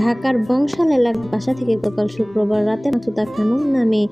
ঢাকার বংশাল এলাকার বাসা থেকে গতকাল শুক্রবার রাতে মাসুদা খানম নামে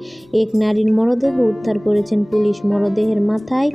এক নারীর মরদেহ উদ্ধার করেছেন পুলিশ। মরদেহের মাথায়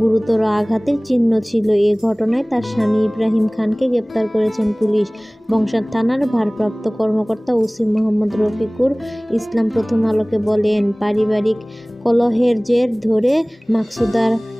গুরুতর আঘাতের চিহ্ন ছিল। এ ঘটনায় তার স্বামী ইব্রাহিম খানকে গ্রেপ্তার করেছেন পুলিশ। বংশাল থানার ভারপ্রাপ্ত কর্মকর্তা ওসি মোহাম্মদ রফিকুর ইসলাম প্রথম আলোকে বলেন, পারিবারিক কলহের জের ধরে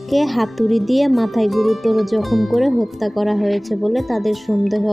মাকসুদারকে হাতুড়ি দিয়ে মাথায় গুরুতর জখম করে হত্যা করা হয়েছে বলে তাদের সন্দেহ।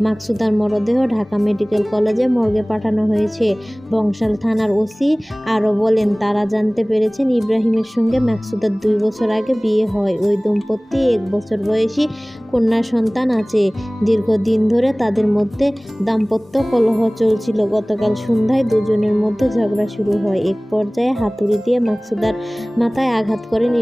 মাকসুদার মরদেহ ঢাকা মেডিকেল কলেজে মর্গে পাঠানো হয়েছে। বংশাল থানার ওসি আরও বলেন, তারা জানতে পেরেছেন ইব্রাহিমের সঙ্গে মাকসুদার দুই বছর আগে বিয়ে হয়। ওই দম্পতি এক বছর বয়সী কন্যা সন্তান আছে। দীর্ঘদিন ধরে তাদের মধ্যে দাম্পত্য কলহ চলছিল। গতকাল সন্ধ্যায় দুজনের মধ্যে ঝগড়া শুরু হয়। এক পর্যায়ে হাতুড়ি দিয়ে মাকসুদার মাথায় আঘাত করেন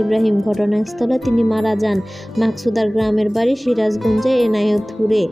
ইব্রাহিম। ঘটনাস্থলে তিনি মারা যান। মাকসুদার গ্রামের বাড়ি সিরাজগঞ্জে এনায়তপুরে।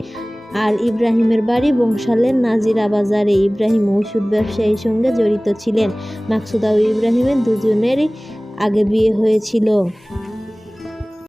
আর ইব্রাহিমের বাড়ি বংশালের নাজিরা বাজারে। ইব্রাহিম ওষুধ ব্যবসায়ীর সঙ্গে জড়িত ছিলেন। মাকসুদা ও ইব্রাহিমের দুজনেরই আগে বিয়ে হয়েছিল।